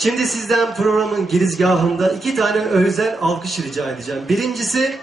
Şimdi sizden programın girizgahında iki tane özel alkış rica edeceğim. Birincisi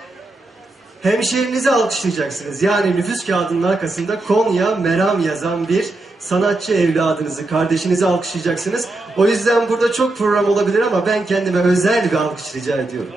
hemşehrinizi alkışlayacaksınız. Yani nüfus kağıdının arkasında Konya Meram yazan bir sanatçı evladınızı, kardeşinizi alkışlayacaksınız. O yüzden burada çok program olabilir ama ben kendime özel bir alkış rica ediyorum.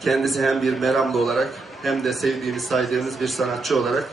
Kendisi hem bir meramlı olarak hem de sevdiğimiz, saydığımız bir sanatçı olarak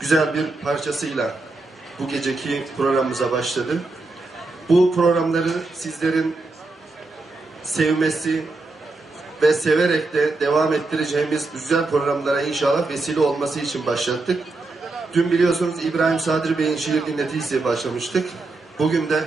güzel bir parçasıyla bu geceki programımıza başladı. Bu programları sizlerin sevmesi ve severek de devam ettireceğimiz güzel programlara inşallah vesile olması için başlattık. Dün biliyorsunuz İbrahim Sadri Bey'in şiir dinletisiyle başlamıştık. Bugün de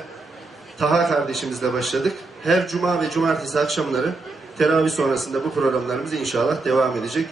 Taha kardeşimizle başladık. Her cuma ve cumartesi akşamları teravih sonrasında bu programlarımız inşallah devam edecek.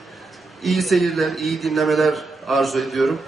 İyi seyirler, iyi dinlemeler arzu ediyorum.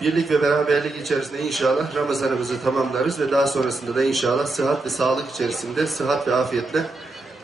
Birlik ve beraberlik içerisinde inşallah Ramazanımızı tamamlarız ve daha sonrasında da inşallah sıhhat ve sağlık içerisinde sıhhat ve afiyetle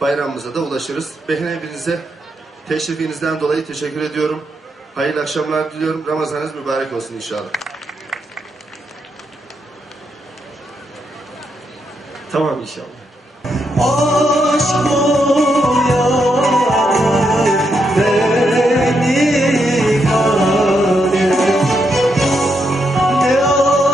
bayramımıza da ulaşırız. Ben hepinize teşrifinizden dolayı teşekkür ediyorum. Hayırlı akşamlar diliyorum. Ramazanınız mübarek olsun inşallah. Tamam inşallah.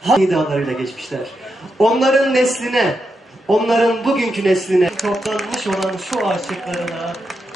Hangi dağlarıyla geçmişler. Onların nesline, onların bugünkü nesline toplanmış olan şu aşıklarına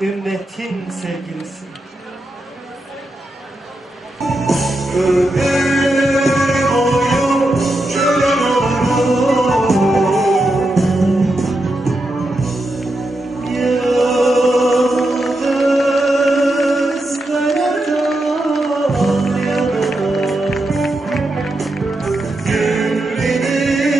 ümmetin sevgilisi.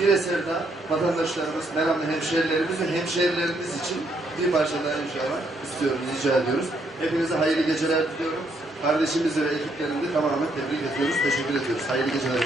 Bir eser daha vatandaşlarımız, meramlı hemşehrilerimiz ve hemşehrilerimiz için bir parça daha inşallah istiyoruz, rica ediyoruz. Hepinize hayırlı geceler diliyorum. Kardeşimizi ve ekiplerini de tamamen tebrik ediyoruz, teşekkür ediyoruz. Hayırlı geceler.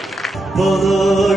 Bana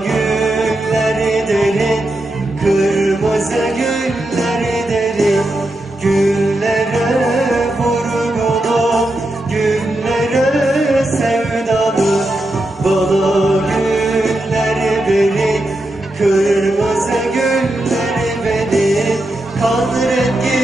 kırmızı gülleri verin, kan rengi